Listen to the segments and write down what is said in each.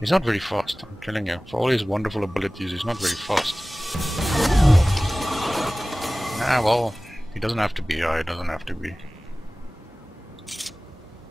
He's not very fast, I'm telling you. For all his wonderful abilities, he's not very fast. Ah, well, he doesn't have to be, uh, he doesn't have to be.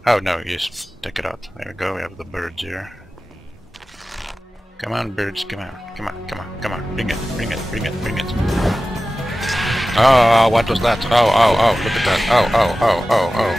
Oh, no, yes, take it out. There we go, we have the birds here. Come on, birds, come on, come on, come on, come on, bring it, bring it, bring it, bring it. Oh, what was that? Oh, oh, oh, look at that. Oh, oh, oh, oh, oh.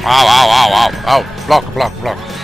Ow, ow, ow, ow, ow, block, block, block.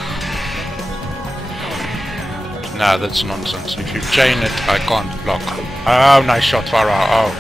Nah, that's nonsense. If you chain it, I can't block. Oh, nice shot, Farah. Oh.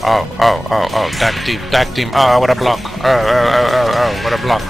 Oh, oh, oh, oh. Tag team, tag team. Oh, what a block. Oh, oh, oh, oh, oh, what a block.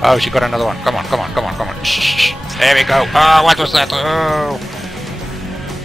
Oh, she got another one. Come on, come on, come on, come on. Shh, shh. There we go. Oh, what was that? Oh.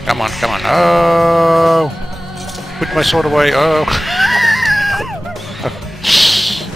Come on, come on. Oh. Put my sword away. Oh.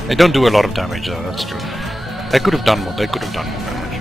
they don't do a lot of damage, though. That's true. They could have done more. They could have done more damage.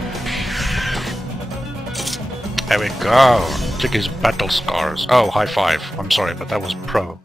There we go. Check his battle scars. Oh, high five. I'm sorry, but that was pro.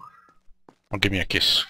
Oh, give me a kiss.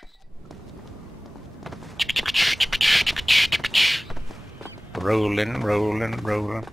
Rolling, rolling, rolling.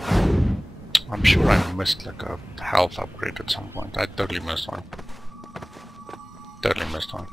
I'm sure I missed like a health upgrade at some point. I totally missed one. Totally missed one.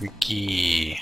Wiki.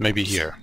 Maybe here.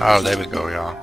Oh, there we go, yeah.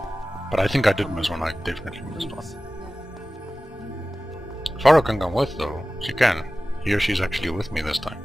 But I think I did miss one, I definitely missed one. Farah can come with though. She can. Here she's actually with me this time.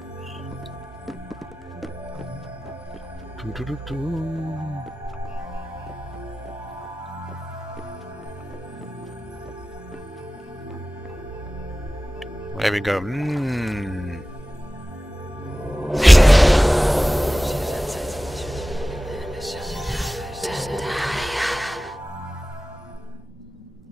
There we go. Mmm.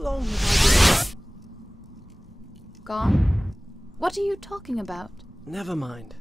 Long have I Gone? What are you talking about? Never mind.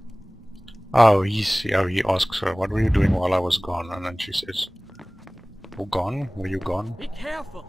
Oh, he's, oh, he asks her, what were you doing while I was gone? And then she says, oh, gone? Were you gone? Be careful!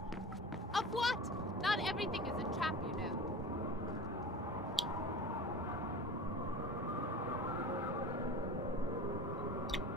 Of what? Not everything is a trap, you know.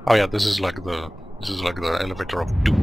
Oh yeah, this is like the, this is like the elevator of doom.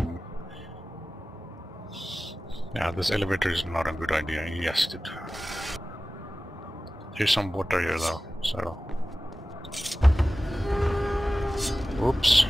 Yeah, this elevator is not a good idea, yes it. There's some water here though, so... Oops.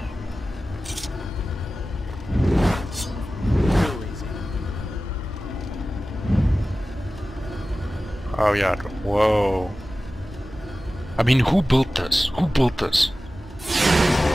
Oh yeah, whoa. I mean, who built this? Who built this?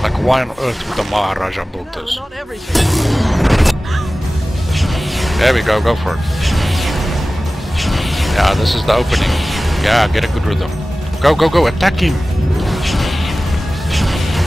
Like, why on earth would the Maharaja build No, this? There we go, go for it. Yeah, this is the opening. Yeah, get a good rhythm. Go, go, go, attack him!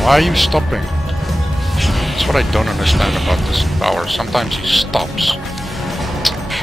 Why are you stopping? That's what I don't understand about this power. Sometimes he stops.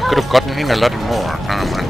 Could have gotten in a lot more. Oh, man.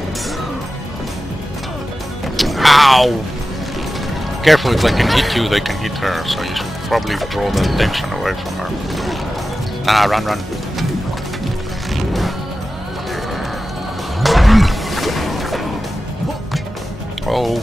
Ow! Careful, if they can hit you, they can hit her, so you should probably draw the attention away from her. Ah, run, run. Oh.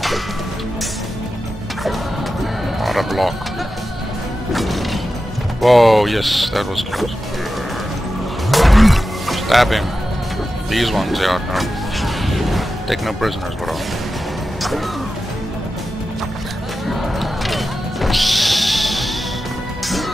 What a block. Whoa, yes, that was close. Stab him. These ones, yeah, no. Take no prisoners, bro.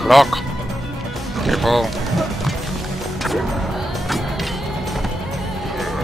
Block. Careful.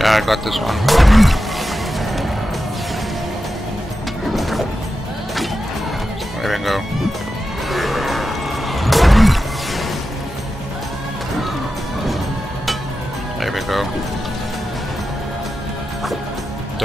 Yeah, I got this one.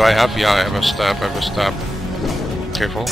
Do I have? Yeah, I have a stab, I have a stab. Careful.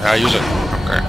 Yeah, use it. Okay.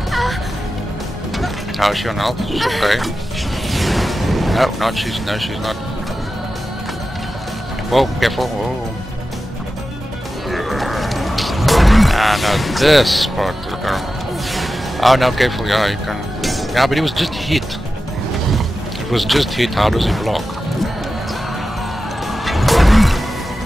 How is she on health? Okay. No, not she's, no, she's not. Whoa, careful, whoa. Ah, no, this part. uh, Oh no, careful, yeah, you can... Yeah, but it was just hit. It was just hit, how does he block?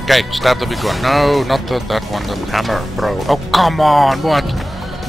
Okay, stab the big one. No, not the, that one, the hammer, bro. Oh, come on, what?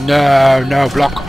No, no, block.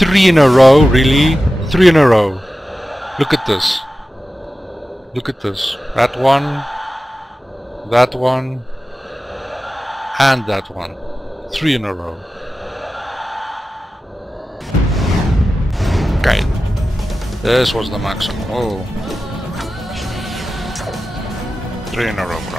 Three in a row, really? Three in a row. Look at this. Look at this. That one, that one, and that one. Three in a row. Okay. This was the maximum. Oh. Three in a row. No.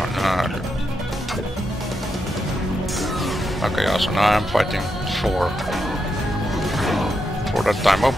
Okay, yeah, so now I'm fighting four. For that time. Oh.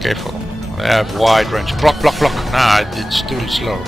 Careful. They have wide range. Block, block, block. Nah, it's too slow.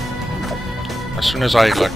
As soon as I like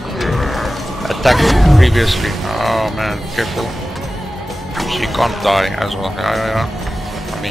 previously. Oh man, careful. She can't die as well. Yeah, yeah, yeah. I mean,